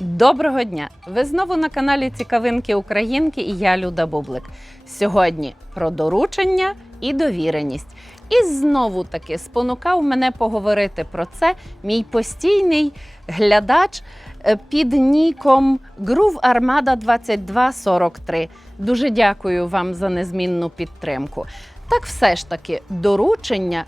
Доброго дня! Ви знову на каналі Цікавинки Українки і я Люда Бублик. Сьогодні про доручення і довіреність. І знову таки спонукав мене поговорити про це мій постійний глядач е, під ніком Groove Armada 2243. Дуже дякую вам за незмінну підтримку. Так все ж таки, доручення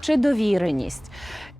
чи довіреність.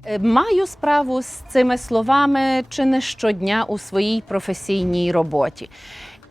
Е, Маю справу з цими словами чи не щодня у своїй професійній роботі.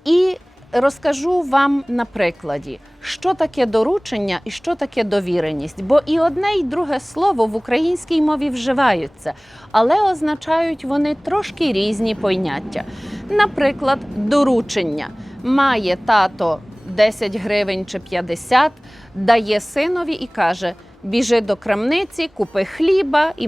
І розкажу вам на прикладі, що таке доручення і що таке довіреність. Бо і одне, і друге слово в українській мові вживаються, але означають вони трошки різні поняття. Наприклад, доручення має тато 10 гривень чи 50, дає синові і каже: біжи до крамниці, купи хліба і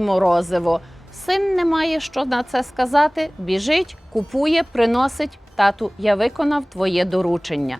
морозиво. Син не має що на це сказати, біжить, купує, приносить тату. Я виконав твоє доручення.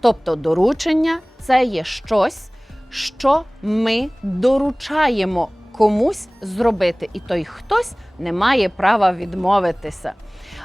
Тобто, доручення це є щось, що ми доручаємо комусь зробити, і той хтось не має права відмовитися.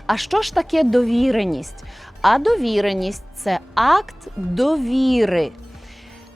А що ж таке довіреність? А довіреність це акт довіри,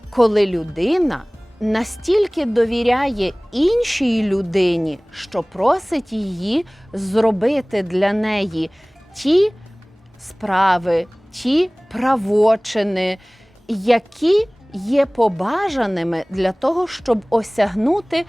коли людина настільки довіряє іншій людині, що просить її зробити для неї ті справи, ті правочини, які є побажаними для того, щоб осягнути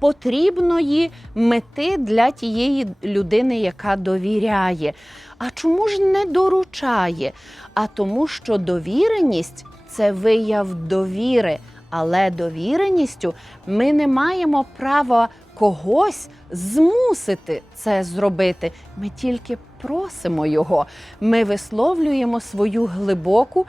потрібної мети для тієї людини, яка довіряє. А чому ж не доручає? А тому, що довіреність це вияв довіри. Але довіреністю ми не маємо права когось змусити це зробити. Ми тільки просимо його. Ми висловлюємо свою глибоку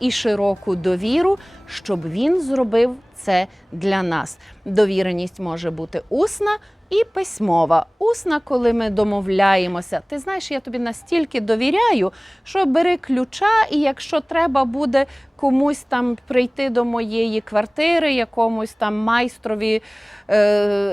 і широку довіру, щоб він зробив це для нас. Довіреність може бути усна і письмова. Усна, коли ми домовляємося. Ти знаєш, я тобі настільки довіряю, що бери ключа, і якщо треба буде комусь там прийти до моєї квартири, якомусь там майстрові е,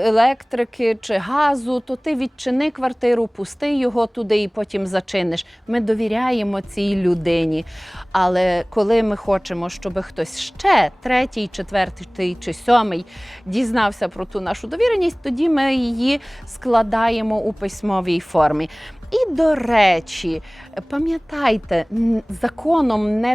електрики чи газу, то ти відчини квартиру, пусти його туди і потім зачиниш. Ми довіряємо цій людині. Але коли ми хочемо, щоб хтось ще, третій, четвертий чи сьомий, дізнався про ту нашу довіреність, тоді ми її складаємо у письмовій формі. І до речі, пам'ятайте, законом не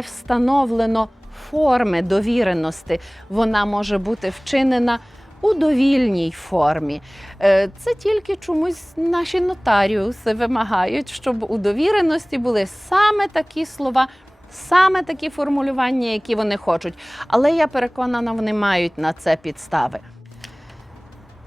встановлено форми довіреності. Вона може бути вчинена у довільній формі. Е, Це тільки чомусь наші нотаріуси вимагають, щоб у довіреності були саме такі слова. Саме такі формулювання, які вони хочуть. Але я переконана, вони мають на це підстави.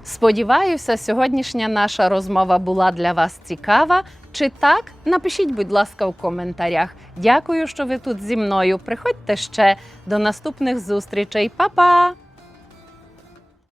Сподіваюся, сьогоднішня наша розмова була для вас цікава. Чи так? Напишіть, будь ласка, у коментарях. Дякую, що ви тут зі мною. Приходьте ще до наступних зустрічей. Па-па!